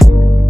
Bye.